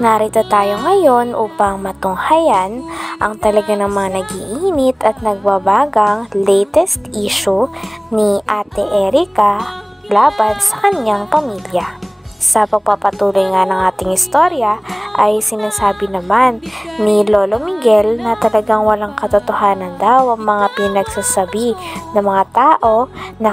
Narito tayo ngayon upang matunghayan ang talaga namang nagiinit at nagbabagang latest issue ni Ate Erika laban sa kanyang pamilya. Sa pagpapatuloy nga ng ating istorya ay sinasabi naman ni Lolo Miguel na talagang walang katotohanan daw ang mga pinagsasabi ng mga tao na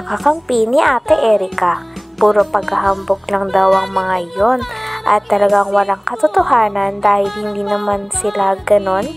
kakampi ni Ate Erika. Puro paghahambog lang daw ang mga iyon at talagang walang katotohanan dahil hindi naman sila ganon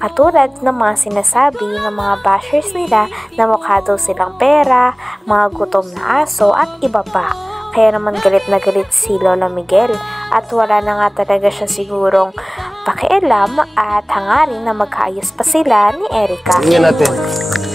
Katulad ng mga sinasabi ng mga bashers nila na mukha daw silang pera, mga gutom na aso at iba pa. Kaya naman galit na galit si Lola Miguel at wala na nga talaga siya sigurong pakialam at hangarin na magkaayos pa sila ni Erika. Tingnan natin.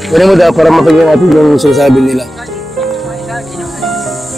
Kunin mo daw para mapagyan natin yung sinasabi nila.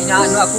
Inaano ako.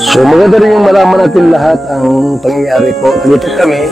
So maganda rin yung malaman natin lahat ang pangyayari po. Nandito kami,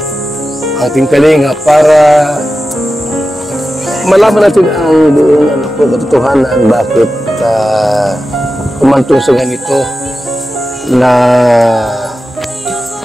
ating kalinga, para malaman natin ang buong ano po, katotohanan bakit uh, umantong sa ganito na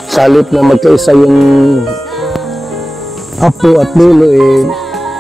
salip na magkaisa yung apo at lolo eh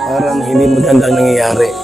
parang hindi magandang nangyayari.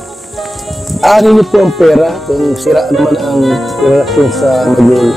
Ari niyo po ang pera kung sira naman ang relasyon sa magulo.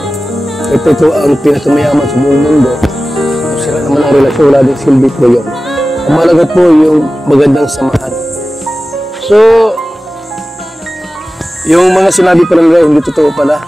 Ito, ito ang pinakamayaman sa buong mundo. Kung sira naman ang relasyon, wala din silbi po yun. Ang malaga po yung magandang samahan. So, yung mga sinabi pa nila, hindi totoo pala.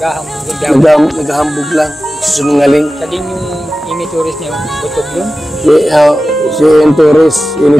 Naghahambog daw. Nag- naghahambog lang, sinungaling. Siya din yung imituris niya, butog yun. Si, uh, si Torres, Ini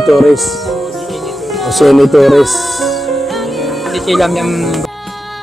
Ini Torres.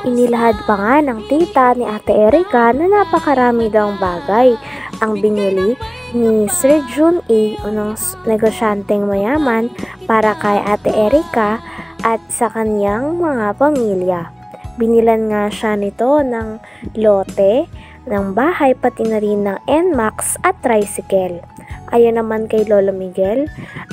Inilahad pa nga ng tita ni Ate Erika na napakarami daw bagay ang binili ni Sir Jun A. unang negosyanteng mayaman para kay Ate Erika at sa kanyang mga pamilya. Binilan nga siya nito ng lote, ng bahay pati na rin ng NMAX at tricycle. Ayon naman kay Lolo Miguel,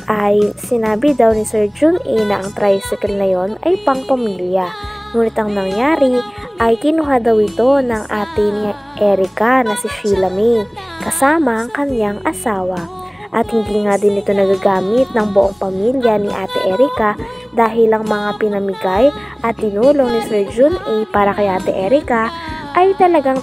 ay sinabi daw ni Sir Jun A na ang tricycle na yon ay pang pamilya. Ngunit ang nangyari ay kinuha daw ito ng ate ni Erika na si Sheila May kasama ang kanyang asawa. At hindi nga din ito nagagamit ng buong pamilya ni ate Erika dahil ang mga pinamigay at tinulong ni Sir Jun A para kay ate Erika ay talagang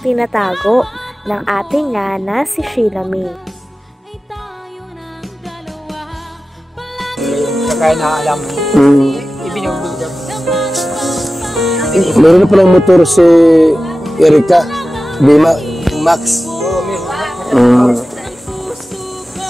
tinatago ng ate niya na si Sheila May. Kagaya na alam mo. Mm. Ibinugbog daw. Meron na palang motor si Erika, Bima, Max. Oo, meron. Mm.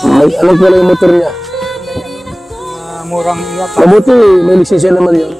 Mag, anong pala yung motor niya? Mga murang iya pa. Mabuti, may lisensya naman yun.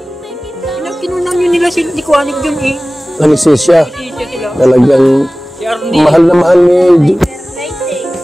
Kinunan yun nila sila, di ko anig yun eh. May lisensya. Talagang Si mahal na mahal ni...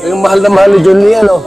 Yung mahal na mahal ni John Lee, ano?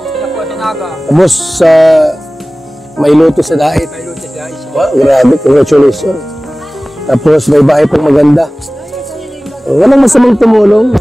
Tapos sa may luto sa dait. May lutas sa isa. Wow, grabe, congratulations. Tapos may bahay pang maganda. Walang masamang tumulong.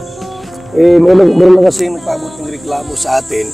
Eh, meron, meron lang kasi nagpabot ng reklamo sa atin.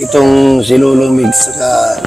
Itong si Lolo Mig saka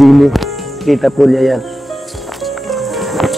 Jimmy. Kita po niya yan.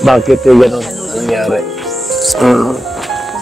Bakit yung gano'n nangyari? Mm.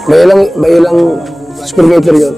May ilang, may ilang square meter yun.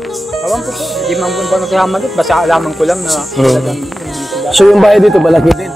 Awan ko po. Hindi man po ba nagsama doon. Basta alaman ko lang na talagang hindi sila. So yung bahay dito, malaki din.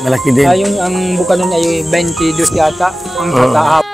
Malaki din. Ah, yung ang buka nun ay 22 yata. Ang Oo. katahap.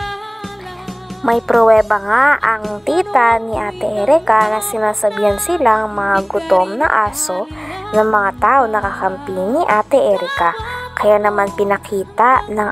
May pruweba nga ang tita ni Ate Erika na sinasabihan silang mga gutom na aso ng mga tao na kakampi ni Ate Erika. Kaya naman pinakita ng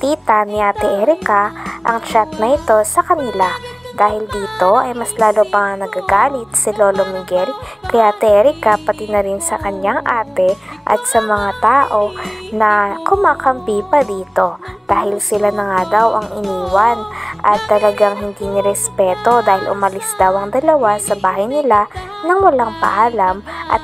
tita ni Ate Erika ang chat na ito sa kanila. Dahil dito ay mas lalo pa nga nagagalit si Lolo Miguel kay Ate Erika pati na rin sa kanyang ate at sa mga tao na kumakampi pa dito dahil sila na nga daw ang iniwan at talagang hindi nirespeto dahil umalis daw ang dalawa sa bahay nila nang walang paalam at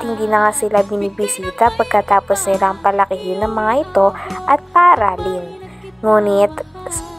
hindi na nga sila binibisita pagkatapos nilang palakihin ng mga ito at paaralin. Ngunit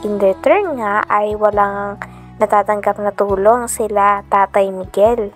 in return nga ay walang natatanggap na tulong sila Tatay Miguel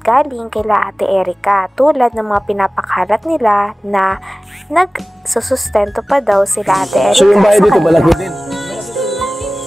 galing kila Ate Erika tulad ng mga pinapakalat nila na nagsusustento pa daw sila Ate Erika So yung bahay dito, malaki din.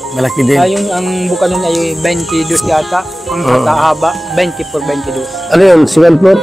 Malaki din. Ayun, ang buka nun ay 22 yata. Ang Oo. katahaba, 20 por 22. Ano yun? Second floor?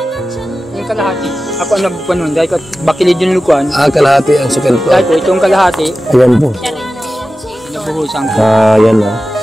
Yung kalahati, ako ang nagbuka nun. Dahil ko, bakilid yung lukuan. Ah, kalahati ang second floor. Dahil ko, itong kalahati, Ayan po. nabuhusan ko. Ah, yan ah.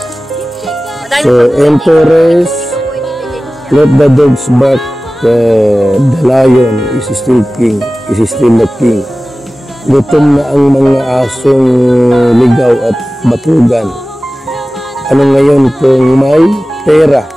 So, Empress, let the dogs bark. Uh, the lion is still king, is still the king. Gutom na ang mga asong ligaw at batugan. Ano ngayon kung may pera?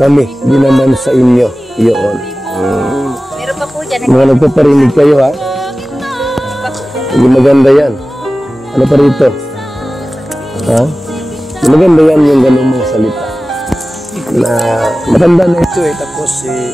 Kami, di naman sa inyo. Iyon. Mm. Meron pa po dyan. Mga nagpaparinig kayo ha. Hindi maganda yan. Ano pa rito? Ha? Hindi maganda yan yung ganung mga salita. Na matanda na ito eh. Tapos eh,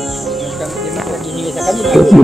Hindi mo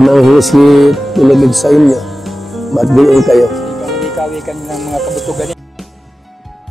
naghihingi sa inyo. Ba't gayon kayo? Ikaw ka nilang mga kabutugan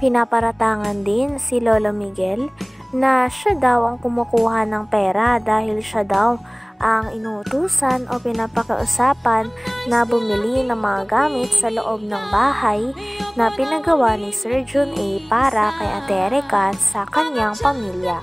Pinaparatangan din si Lolo Miguel na siya daw ang kumukuha ng pera dahil siya daw ang inuutusan o pinapakausapan na bumili ng mga gamit sa loob ng bahay na pinagawa ni Sir Jun A para kay Ate Erika sa kanyang pamilya.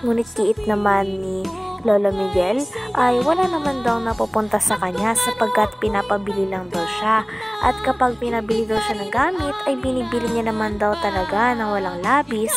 Ngunit kiit naman ni Lolo Miguel ay wala naman daw napupunta sa kanya sapagkat pinapabili lang daw siya at kapag pinabili daw siya ng gamit ay binibili niya naman daw talaga ng walang labis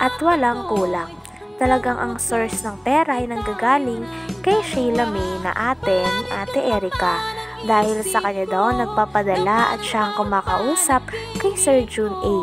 at walang kulang. Talagang ang source ng pera ay nanggagaling kay Sheila May na ate ni Ate Erika dahil sa kanya daw nagpapadala at siya ang kumakausap kay Sir June A.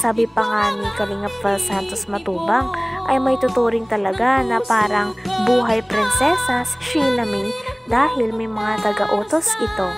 Sabi pa nga ni Kalingap Val Santos Matubang ay may tuturing talaga na parang buhay prinsesa si Sheila May dahil may mga taga-utos ito.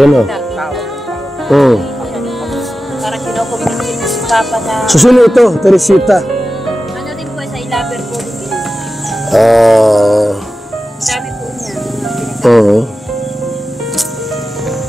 Ano? Hmm. Parang kinukumpinsin mo si Papa na Susunod ito, Teresita. Ah, Dami po niya. oo.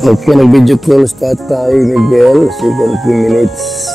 Okay, nag-video call sa tatay Miguel, second few minutes.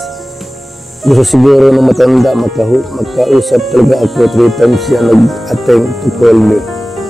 Gusto siguro na matanda, makahu makausap talaga ako. Three times siya nag-attempt to call me.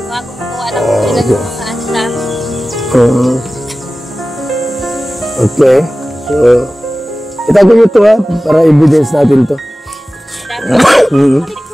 Bago po alam ko sila okay. kung saan sa amin. Oo. okay, so, itago nyo ito ha, para evidence natin to. Dami po po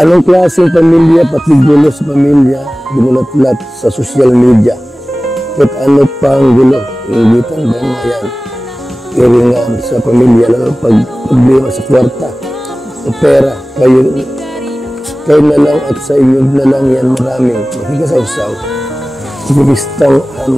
Anong klaseng pamilya, pati gulo sa pamilya, binulat-lat sa social media. At ano pang gulo, ingitan ba mga yan? Iringan sa pamilya, lalo pag problema sa kwarta, sa pera, kayo, kayo na lang at sa inyo na lang yan maraming makikisaw-saw. Siguristang, ano,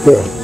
okay.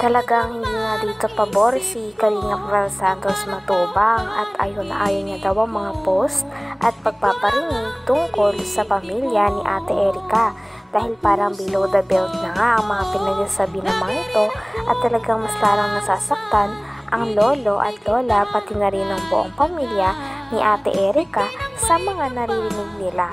Talagang hindi nga dito pabor si Kalingap Val Santos Matubang at ayaw na ayaw niya daw ang mga post at pagpaparinig tungkol sa pamilya ni Ate Erika dahil parang below the belt na nga ang mga pinagsasabi mga ito at talagang mas larang nasasaktan ang lolo at lola pati na rin ang buong pamilya ni Ate Erika sa mga naririnig nila.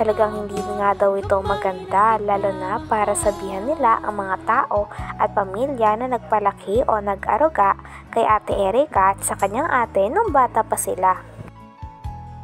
Talagang hindi nga daw ito maganda lalo na para sabihan nila ang mga tao at pamilya na nagpalaki o nag-aruga kay Ate Erika at sa kanyang ate nung bata pa sila.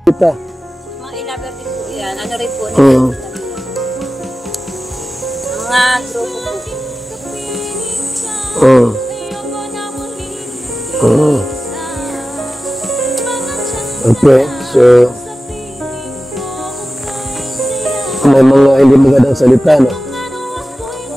Kita, Mga ilaber din po yan. Ano rin po nila. Mm. Mga grupo po. Oo. Oo. Okay, so may mga hindi magandang salita, no?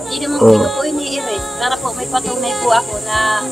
Hindi naman Oh. po ini-erase. Para po may patunay po ako na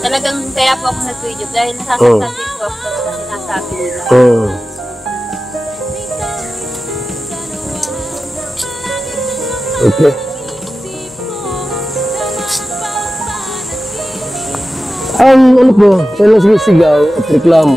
talagang kaya po ako nag-video dahil nasasaktan din po ako sa sinasabi nila. Oo. Okay. Ang ano po, kailan sumisigaw at reklamo,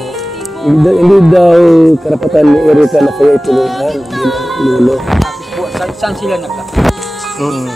hindi, hindi daw karapatan ni Erika na kaya itulungan, hindi na lulo. Saan, saan sila nagla? Mm.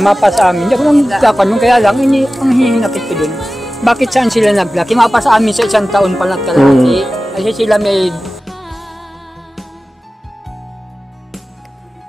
Mapa sa amin, hindi ako lang nagkakanong, kaya lang, ini, ang hihinapit ko dun. Bakit saan sila naglaki? Mapa sa amin sa isang taon pa lang kalahati. Kasi sila may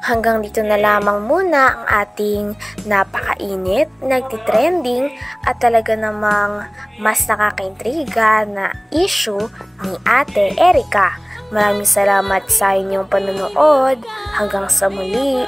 Hanggang dito na lamang muna ang ating napakainit, nagtitrending at talaga namang mas nakakaintriga na issue ni Ate Erika. Maraming salamat sa inyong panonood. Hanggang sa muli.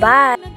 Bye!